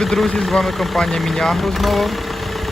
любі друзі, з вами компанія Мініагро знову.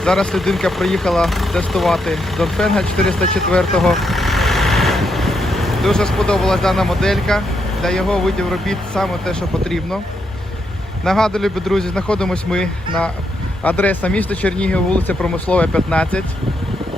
Зараз людинка приїхала тестувати Донфенга 404-го. Дуже сподобалась дана моделька. Для його видів робіт саме те, що потрібно. Нагадую, любі друзі, знаходимось ми на адреса міста Чернігів, вулиця Промислова, 15.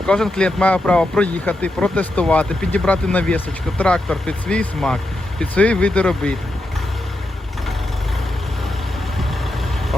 Кожен клієнт має право проїхати, протестувати, підібрати навісочку, трактор під свій смак, під свої види робіт.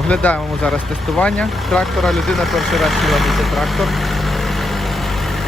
Оглядаємо зараз тестування трактора. Людина перший раз чула цей трактор.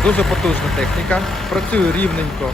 Дуже потужна техніка. Працює рівненько.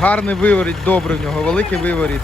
Гарний виворіт, добрий в нього, великий виворіт.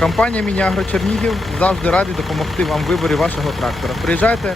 Компанія Мініагро Чернігів завжди раді допомогти вам в виборі вашого трактора. Приїжджайте,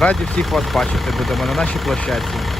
раді всіх вас бачити будемо на нашій площадці.